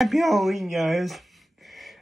Happy Halloween, guys.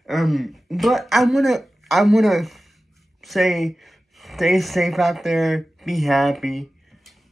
Um, but I wanna, I wanna say, stay safe out there, be happy,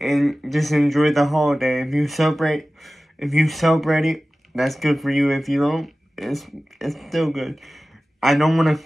and just enjoy the holiday. If you celebrate, if you celebrate it, that's good for you. If you don't, it's it's still good. I don't wanna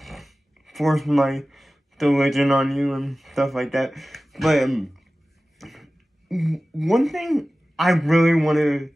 force my religion on you and stuff like that, but um, one thing I really want to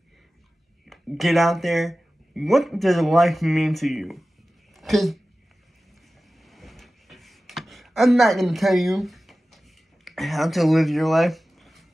get out there what does life mean to you? Because I'm not to tell you how to live your life,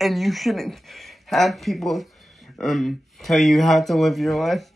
and you shouldn't have people um, tell you how to live your life.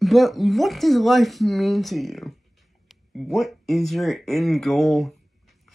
But what does life mean to you? What is your end goal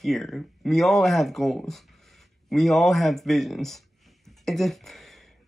here? We all have goals. We all have visions. It just,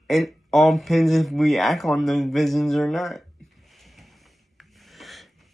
it all depends if we act on those visions or not.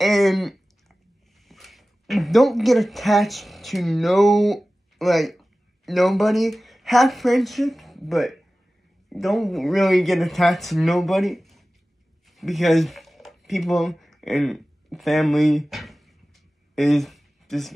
And don't get attached to no, like, nobody. Have friendship, but don't really get attached to nobody. Because people and family is just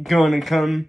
going to come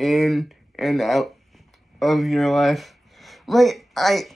in and out of your life. Like, I,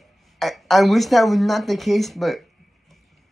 I, I wish that was not the case, but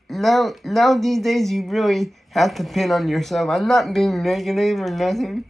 now now these days you really have to pin on yourself. I'm not being negative or nothing,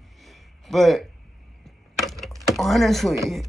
but honestly,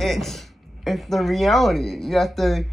it's it's the reality. You have to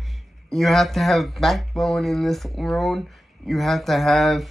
you have to have backbone in this world. You have to have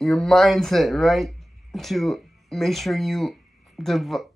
your mindset right to make sure you dev-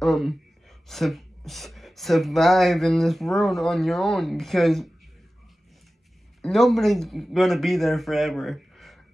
um su- survive in this world on your own because nobody's gonna be there forever.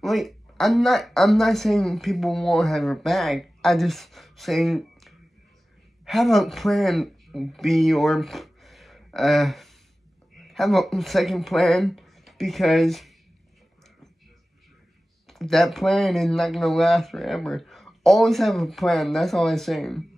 Like I'm not I'm not saying people won't have your back. I just saying have a plan B or uh have a second plan because that plan is not gonna last forever. Always have a plan, that's all I'm saying.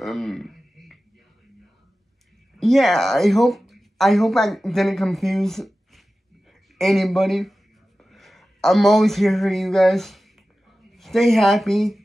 Um yeah, I hope I hope I didn't confuse anybody. I'm always here for you guys. Stay happy.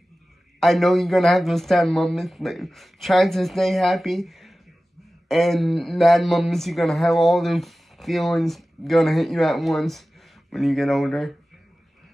I know you're gonna have those sad moments, but try to stay happy. And mad moments, you're gonna have all those feelings gonna hit you at once when you get older.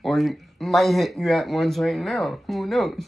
Or you might hit you at once right now. Who knows?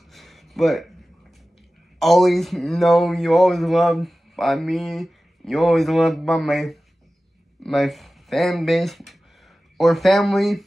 But always know you always loved by me. You always loved by my my fan base or family,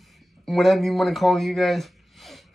whatever you want to call you guys.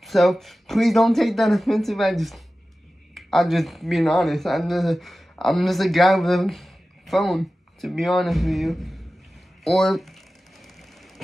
So please don't take that offensive. I just, I'm just being honest. I'm just, a, I'm just a guy with a phone. To be honest with you, or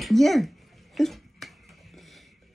yeah, just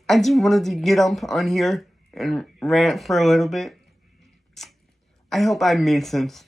I just wanted to get up on here and rant for a little bit. I hope I made sense.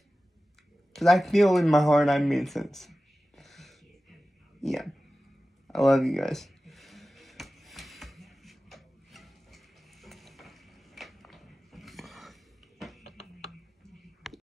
Because I feel in my heart I made sense. Yeah. I love you guys.